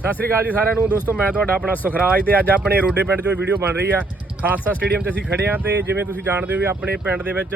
ਸਤਿ ਸ੍ਰੀ ਅਕਾਲ ਜੀ ਸਾਰਿਆਂ ਨੂੰ। ਦੋਸਤੋ, ਮੈਂ ਤੁਹਾਡਾ ਆਪਣਾ ਸੁਖਰਾਜ ਤੇ ਅੱਜ ਆਪਣੇ ਰੋਡੇ ਪਿੰਡ 'ਚੋਂ ਵੀਡੀਓ ਬਣ ਰਹੀ ਆ। ਖਾਲਸਾ ਸਟੇਡੀਅਮ 'ਚ ਅਸੀਂ ਖੜੇ ਆ ਤੇ ਜਿਵੇਂ ਤੁਸੀਂ ਜਾਣਦੇ ਹੋ ਵੀ ਆਪਣੇ ਪਿੰਡ ਦੇ ਵਿੱਚ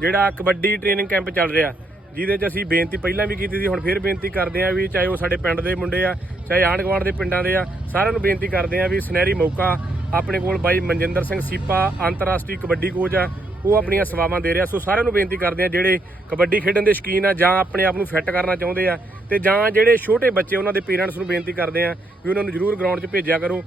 ਜਿਹੜਾ ਕਬੱਡੀ ਟ੍ਰੇਨਿੰਗ ਕੈਂਪ ਚੱਲ ਰਿਹਾ, ਜਿਹਦੇ 'ਚ ਅਸੀਂ ਬੇਨਤੀ ਪਹਿਲਾਂ ਵੀ ਕੀਤੀ ਸੀ, ਹੁਣ ਫੇਰ ਬੇਨਤੀ ਕਰਦੇ ਆ ਵੀ ਚਾਹੇ ਉਹ ਸਾਡੇ ਪਿੰਡ ਦੇ ਮੁੰਡੇ ਆ, ਚਾਹੇ ਆਂਢ ਗੁਆਂਢ ਦੇ ਪਿੰਡਾਂ ਦੇ ਆ, ਸਾਰਿਆਂ ਨੂੰ ਬੇਨਤੀ ਕਰਦੇ ਆ ਵੀ ਸੁਨਹਿਰੀ ਮੌਕਾ ਆਪਣੇ ਕੋਲ ਬਾਈ ਮਨਜਿੰਦਰ ਸਿੰਘ ਸੀਪਾ, ਅੰਤਰਰਾਸ਼ਟਰੀ ਕਬੱਡੀ ਕੋਚ ਆ, ਉਹ ਆਪਣੀਆਂ ਸੇਵਾਵਾਂ ਦੇ ਰਿਹਾ। ਸੋ ਸਾਰਿਆਂ ਨੂੰ ਬੇਨਤੀ ਕਰਦੇ ਆ, ਜਿਹੜੇ ਕਬੱਡੀ ਖੇਡਣ ਦੇ ਸ਼ੌਕੀਨ ਆ ਜਾਂ ਆਪਣੇ ਆਪ ਨੂੰ ਫਿੱਟ ਕਰਨਾ ਚਾਹੁੰਦੇ ਆ, ਤੇ ਜਾਂ ਜਿਹੜੇ ਛੋਟੇ ਬੱਚੇ ਉਹਨਾਂ ਦੇ ਪੇਰੈਂਟਸ ਨੂੰ ਬੇਨਤੀ ਕਰਦੇ ਆ ਵੀ ਉਹਨਾਂ ਨੂੰ ਜਰੂਰ ਗਰਾਊਂਡ 'ਚ ਭੇਜਿਆ ਕਰੋ।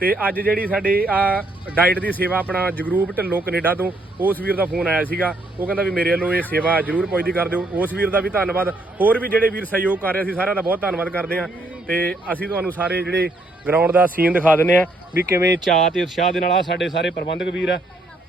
ਤੇ ਅੱਜ ਜਿਹੜੀ ਸਾਡੀ ਆ ਡਾਈਟ ਦੀ ਸੇਵਾ ਆਪਣਾ ਜਗਰੂਪ ਢਿੱਲੋਂ ਕੈਨੇਡਾ ਤੋਂ, ਉਸ ਵੀਰ ਦਾ ਫੋਨ ਆਇਆ ਸੀਗਾ। ਉਹ ਕਹਿੰਦਾ ਵੀ ਮੇਰੇ ਵੱਲੋਂ ਇਹ ਸੇਵਾ ਜਰੂਰ ਪਹੁੰਚਦੀ ਕਰ ਦਿਓ। ਉਸ ਵੀਰ ਦਾ ਵੀ ਧੰਨਵਾਦ। ਹੋਰ ਵੀ ਜਿਹੜੇ ਵੀਰ ਸਹਿਯੋਗ ਕਰ ਰਹੇ ਸੀ, ਸਾਰਿਆਂ ਦਾ ਬਹੁਤ ਧੰਨਵਾਦ ਕਰਦੇ ਆ। ਤੇ ਅਸੀਂ ਤੁਹਾਨੂੰ ਸਾਰੇ ਜਿਹੜੇ ਗਰਾਊਂਡ ਦਾ ਸੀਨ ਦਿਖਾ ਦਿੰਨੇ ਆ ਵੀ ਕਿਵੇਂ ਚਾਅ ਤੇ ਉਤਸ਼ਾਹ ਦੇ ਨਾਲ ਆ ਸਾਡੇ ਸਾਰੇ ਪ੍ਰਬੰਧਕ ਵੀਰ ਆ।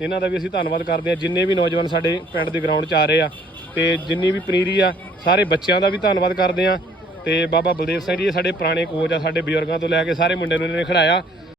ਇਹਨਾਂ ਦਾ ਵੀ ਅਸੀਂ ਧੰਨਵਾਦ ਕਰਦੇ ਆ ਜਿੰਨੇ ਵੀ ਨੌਜਵਾਨ ਸਾਡੇ ਪਿੰਡ ਦੇ ਗਰਾਊਂਡ 'ਚ ਆ ਰਹੇ ਆ ਤੇ ਜਿੰਨੀ ਵੀ ਪਨੀਰੀ ਆ, ਸਾਰੇ ਬੱਚਿਆਂ ਦਾ ਵੀ ਧੰਨਵਾਦ ਕਰਦੇ ਆ ਤੇ ਬਾਬਾ ਬਲਦੇਵ ਸਿੰਘ ਜੀ, ਇਹ ਸਾਡੇ ਪੁਰਾਣੇ ਕੋਚ ਆ, ਸਾਡੇ ਬਜ਼ੁਰਗਾਂ ਤੋਂ ਲੈ ਕੇ ਸਾਰੇ ਮੁੰਡੇ ਨੂੰ ਇਹਨਾਂ ਨੇ ਖੜਾਇਆ